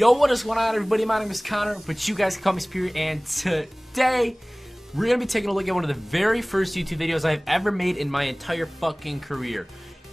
Yo, what is going on, everybody? My name is Connor, but you guys can call me Superior, and today we're gonna be taking a look at one of the very first YouTube videos I've ever made in my entire fucking career.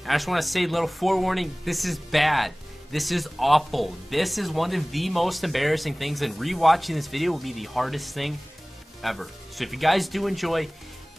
I just want to say, a little forewarning: this is bad. This is awful. This is one of the most embarrassing things, and rewatching this video will be the hardest thing ever. So if you guys do enjoy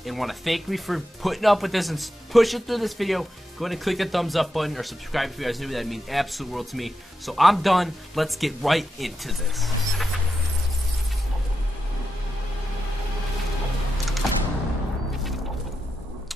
and want to thank me for putting up with this and pushing through this video, go ahead and click the thumbs up button or subscribe if you guys new. That means absolute world to me. So I'm done. Let's get right into this.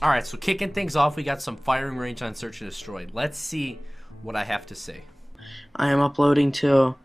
Alright, so kicking things off, we got some firing range on Search and Destroy. Let's see what I have to say. I am uploading to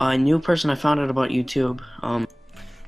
a new person I found out about YouTube. Um,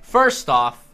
First off,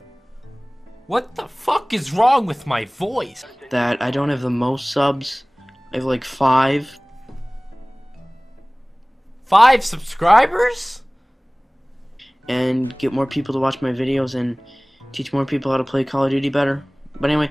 what the fuck is wrong with my voice? that I don't have the most subs. I have like five. Five subscribers? and get more people to watch my videos and teach more people how to play Call of Duty better. But anyway,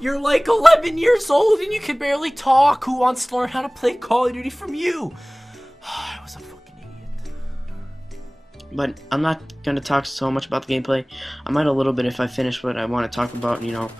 You're like 11 years old and you can barely talk. Who wants to learn how to play Call of Duty from you? But I'm not gonna talk so much about the gameplay. I might a little bit if I finish what I want to talk about. You know,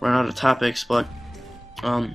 run out of topics. But um,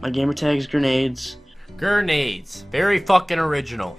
my gamer tag is grenades. Grenades. Very fucking original.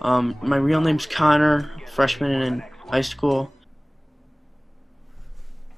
Um, my real name's Connor, freshman in high school.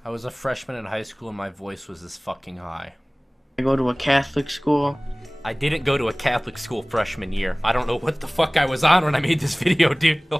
I was a freshman in high school and my voice was this fucking high. I go to a Catholic school. I didn't go to a Catholic school freshman year. I don't know what the fuck I was on when I made this video, dude.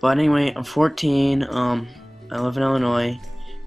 But anyway, I'm 14. Um, I live in Illinois,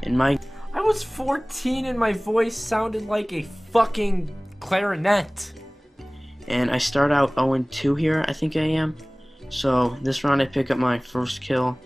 and my I was 14 and my voice sounded like a fucking clarinet. and I start out 0-2 here, I think I am. So this round I pick up my first kill.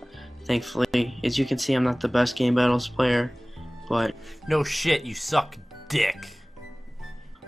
Thankfully, as you can see, I'm not the best game battles player, but No shit, you suck dick.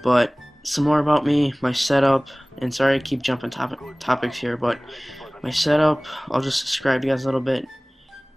But some more about me, my setup, and sorry I keep jumping topic, topics here, but my setup, I'll just describe you guys a little bit.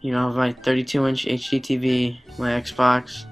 You know, I have my 32 inch HD TV, my Xbox,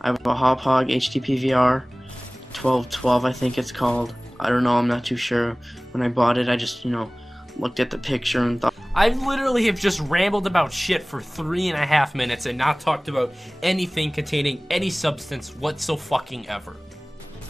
I have a Hauppauge HD PVR, 1212 I think it's called. I don't know, I'm not too sure. When I bought it, I just, you know, looked at the picture and thought, I literally have just rambled about shit for three and a half minutes and not talked about anything containing any substance whatso fucking ever.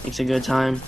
It's a good time.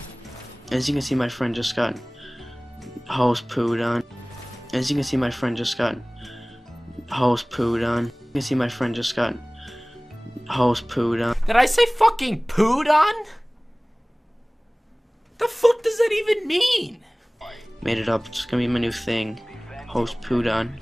As you can see, my friend just got hose pooed on. As you can see, my friend just got hose pooed on. You can see my friend just got hose pooed on. Did I say fucking pooed on? The fuck does that even mean? Made it up. It's gonna be my new thing. Host pooed on.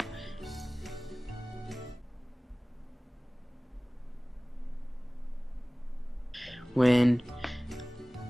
When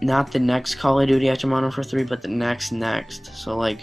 not the next Call of Duty after Modern Warfare 3, but the next next. So like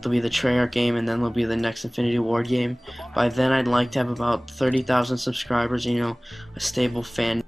there'll be the Treyarch game and then there'll be the next Infinity Ward game. By then I'd like to have about 30,000 subscribers, you know, a stable fan.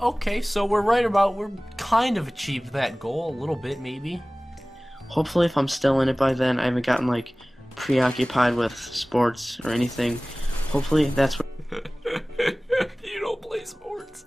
Okay, so we're right about, we're kind of achieved that goal a little bit maybe. Hopefully if I'm still in it by then, I haven't gotten like preoccupied with sports or anything. Hopefully that's what you don't play sports.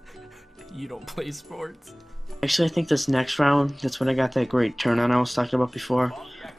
You don't play sports. Actually, I think this next round, that's when I got that great turn on I was talking about before.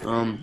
Um,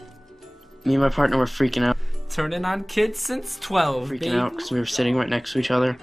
me and my partner were freaking out, Turning on kids since 12, freaking baby. out because we were sitting right next to each other.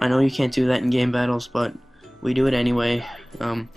I know you can't do that in game battles, but we do it anyway. Um,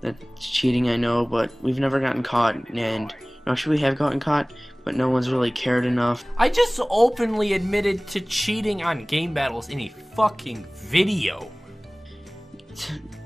that's cheating, I know, but we've never gotten caught, and actually we have gotten caught, but no one's really cared enough. I just openly admitted to cheating on game battles in a fucking video.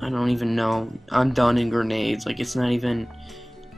I don't even know. I'm done in grenades. Like it's not even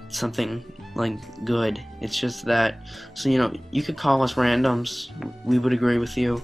something like good. It's just that. So you know, you could call us randoms. We would agree with you.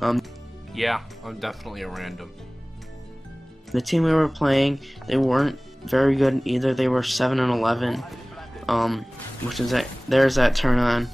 Um, Yeah, I'm definitely a random. the team we were playing, they weren't very good either. They were seven and eleven. Um, which is that. There's that turn on.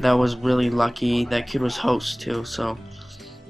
That was really lucky. That kid was host too. So,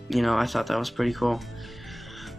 you know, I thought that was pretty cool.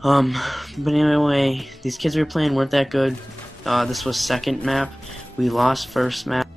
Um, but anyway, these kids we were playing weren't that good. Uh, this was second map. We lost first map.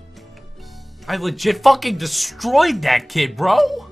I legit fucking destroyed that kid, bro.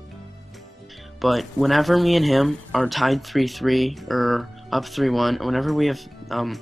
But whenever me and him are tied 3-3 or up 3-1, whenever we have um,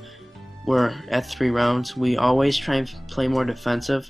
we're at three rounds, we always try and play more defensive,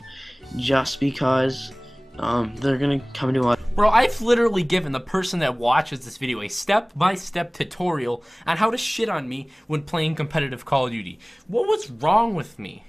just because Um, they're gonna come to us. Bro, I've literally given the person that watches this video a step-by-step tutorial on how to shit on me when playing competitive Call of Duty. What was wrong with me?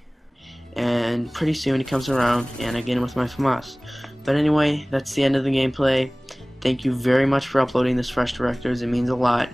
And pretty soon he comes around, and again with my FAMAS. But anyway, that's the end of the gameplay. Thank you very much for uploading this fresh directors. It means a lot.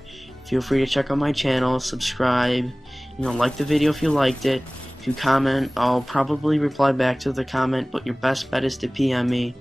Feel free to check out my channel, subscribe, you know, like the video if you liked it. If you comment, I'll probably reply back to the comment, but your best bet is to PM me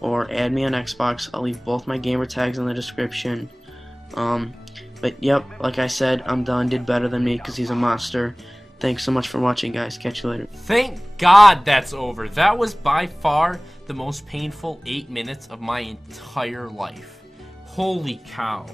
or add me on Xbox. I'll leave both my gamer tags in the description. Um, but yep, like I said, I'm done. Did better than me because he's a monster. Thanks so much for watching, guys. Catch you later. Thank God that's over. That was by far the most painful eight minutes of my entire life. Holy cow.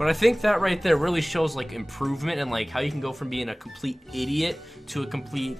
But I think that right there really shows like improvement and like how you can go from being a complete idiot to a complete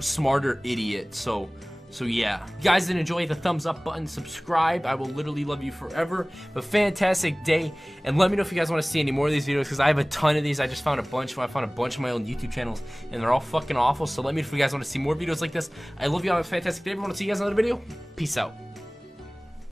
smarter idiot. So so yeah, if you guys did enjoy the thumbs up button, subscribe. I will literally love you forever. But fantastic day, and let me know if you guys want to see any more of these videos because I have a ton of these. I just found a bunch. I found a bunch of my own YouTube channels, and they're all fucking awful. So let me know if you guys want to see more videos like this. I love you all. Have a fantastic day. Everyone, to see you guys in another video. Peace out.